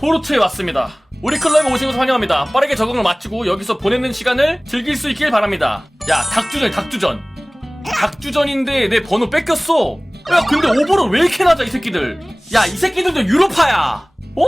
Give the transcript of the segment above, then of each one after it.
포르투에 왔습니다. 우리 클럽에 오신 것을 환영합니다. 빠르게 적응을 마치고 여기서 보내는 시간을 즐길 수 있길 바랍니다. 야, 닭주전, 닭주전. 닭주전인데 내 번호 뺏겼어. 야, 근데 오버를 왜 이렇게 낮아, 이 새끼들. 야, 이 새끼들도 유로파야. 어?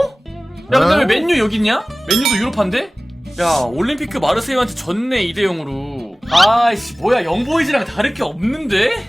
야, 근데 왜 맨유 여기 있냐? 맨유도 유로파인데? 야, 올림피크 마르세유한테 졌네, 2대0으로. 아이씨, 뭐야, 영보이즈랑 다를 게 없는데?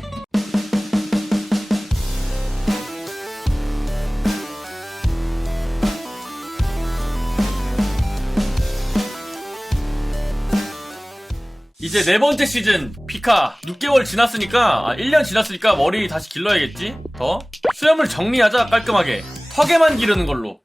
이제 네 번째 시즌 피카. 6개월 지났으니까 아 1년 지났으니까 머리 다시 길러야겠지? 더? 수염을 정리하자 깔끔하게. 턱에만 기르는 걸로.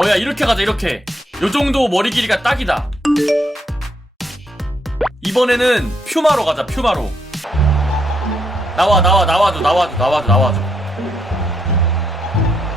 어야 이렇게 가자 이렇게. 요 정도 머리 길이가 딱이다. 이번에는 퓨마로 가자 퓨마로. 나와 나와 나와줘 나와줘 나와줘 나와줘.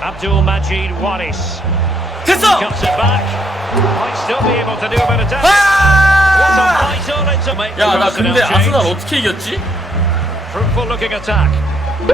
Abdul Majid Waris. 됐어! Cuts it back. Might still be able to do a bit of damage. What's on 아! 야 나 근데 아스날. 어떻게 이겼지? Fruitful looking attack. And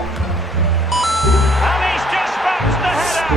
he's dispatched the header.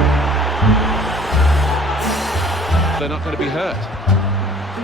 They're not going to be hurt.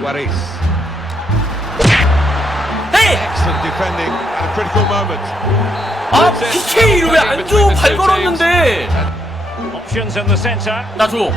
Waris. 헤이! Excellent defending at a critical moment. 아 PK를 왜안 줘? 발 걸었는데 Options in the centre. 나 줘.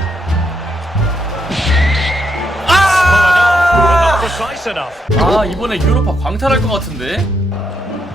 precise enough. 아 이번에 유로파 광탈할 것 같은데.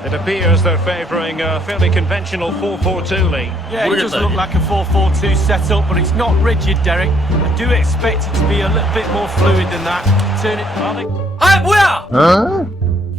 It appears they're favouring a fairly conventional 4-4-2 league. Yeah, it does 모르겠다, look 이게. like a 4-4-2 setup, but it's not rigid, Derek. I do expect it to be a little bit more fluid than that. Turn it. Are they 아 뭐야?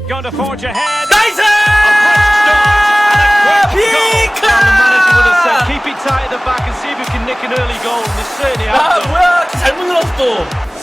going to forge ahead? 나이스! The manager would have said, 피카! keep it tight at the back and see if we can nick an early goal. And they certainly 아 have done. 뭐야? 잘못 눌렀어 또. Well, just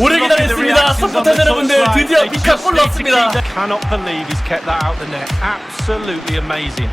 오래 기다렸습니다. 서포터 여러분들. 드디어 피카 골 넣었습니다. Cannot believe he's kept that out the net. Absolutely amazing.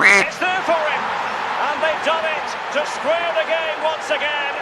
It's there for him. And they've done it to square the game once again.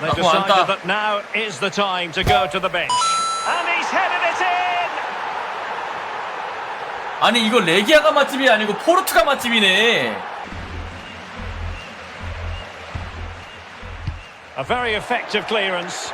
They've decided that now is the time to go to the bench. And he's headed it in. 아니 이거 레기아가 맛집이 아니고 포르투가 맛집이네. A very effective clearance.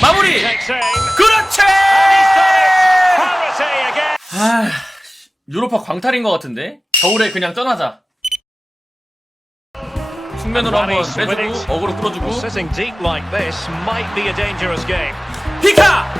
마무리. 그렇지. 아 유로파 광탈인 것 같은데. 겨울에 그냥 떠나자. 측면으로 한번 빼주고 어그로 끌어주고. Sitting deep like this might be a dangerous game. 피카!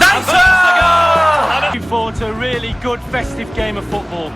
나이스! Looking forward to a really good festive game of football.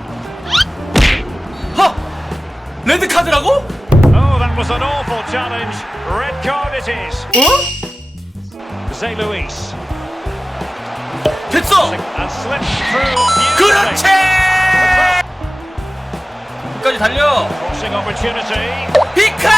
허! 레드 카드라고? Oh, that was an awful challenge. Red card it is. 어? Zay Luis. 됐어! And slipped through. beautifully. 그렇지! 끝까지 달려! Crossing opportunity. 피카!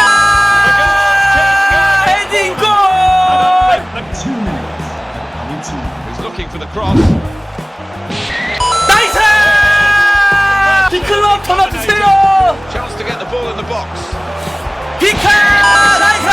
헤딩 골! He's looking for the cross. 나이스! 피클럽 전화 주세요! Chance to get the ball in the box. 피카! 나이스!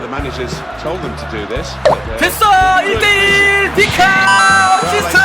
The managers told them to do this. but, uh, 됐어! 1대1! 피카! well, they 어시스트!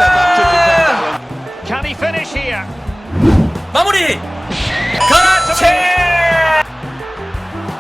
마무리! 그렇지!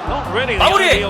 Not really the 마무리!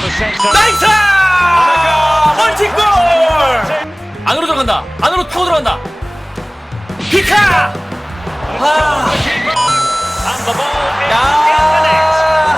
the centre. 나이스! 멀티골! 안으로 들어간다. 안으로 타고 들어간다. 피카! 아, And the ball is 야! in the net.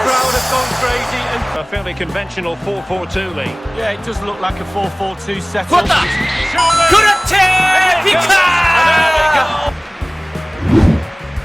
Crowd have gone crazy, and A fairly conventional 4-4-2 league. yeah, it does look like a 4-4-2 setup. 좋았다. Surely. 그렇지! And there we 피카! go.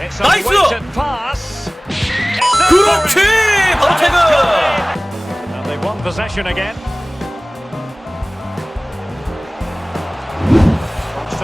It's a 나이스! weighted pass. It's there 그렇지! for him. 바로 태그! And they've won possession again.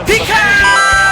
피카!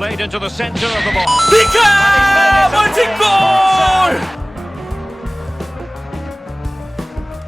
Played into the centre of the box. 피카! 멀티골!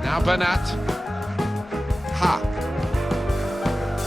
Now Bernat. Ha.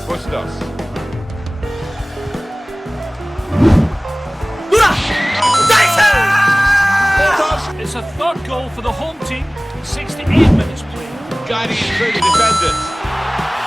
Bustos. 누나! 나이스! It's a third goal for the home team. 68 minutes played. Guiding it through the defenders.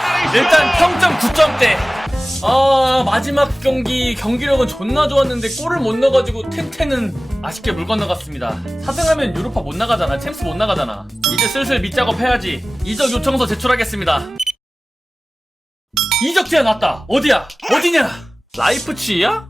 And he's 일단 평점 9점대. 아 마지막 경기 경기력은 존나 좋았는데 골을 못 넣어가지고 텐텐은 아쉽게 물 건너갔습니다. 4승하면 유로파 못 나가잖아. 챔스 못 나가잖아. 이제 슬슬 밑작업 해야지. 이적 요청서 제출하겠습니다. 이적 제안 왔다. 어디야? 어디냐? 라이프치히야?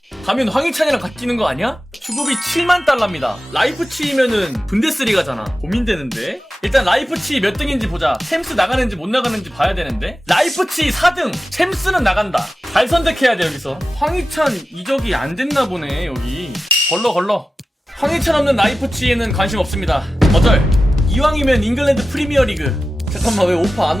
가면 황희찬이랑 같이 뛰는 거 아니야? 주급이 7만 달러입니다. 라이프치히면은 분데스리가잖아. 고민되는데? 일단 라이프치히 몇 등인지 보자. 챔스 나가는지 못 나가는지 봐야 되는데? 라이프치히 4등! 챔스는 나간다. 잘 선택해야 돼, 여기서. 황희찬 이적이 안 됐나 보네, 여기. 걸러, 걸러. 황희찬 없는 라이프치히에는 관심 없습니다. 어쩔. 이왕이면 잉글랜드 프리미어 리그. 잠깐만, 왜 오퍼 안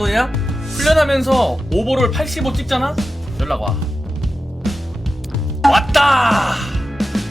오냐? 훈련하면서 오버롤 85 찍잖아? 연락 와. 왔다!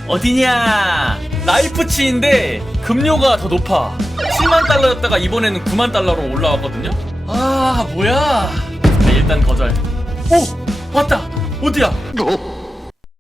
어디냐? 라이프치인데 급료가 더 높아. 7만 달러였다가 이번에는 9만 달러로 올라왔거든요? 아, 뭐야? 네, 일단 거절. 오! 왔다! 어디야?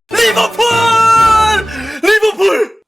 리버풀! 리버풀!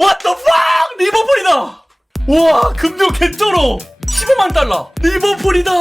What the fuck! 리버풀이다! 우와, 급료 개쩔어! 15만 달러! 리버풀이다!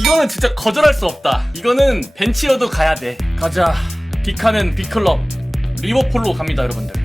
이거는 진짜 거절할 수 없다. 이거는 벤치여도 가야 돼. 가자. 비카는 비클럽. 리버풀로 갑니다, 여러분들.